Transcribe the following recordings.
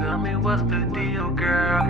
Tell me what's the deal, girl?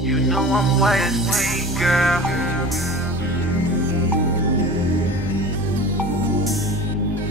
You know I'm YST, girl.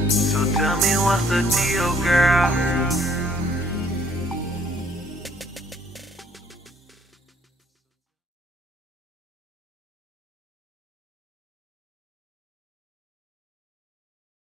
So tell me what's the deal, girl?